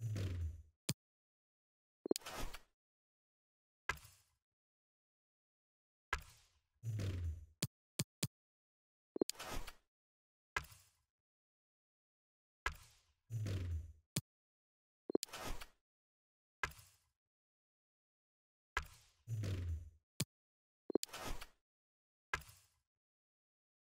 you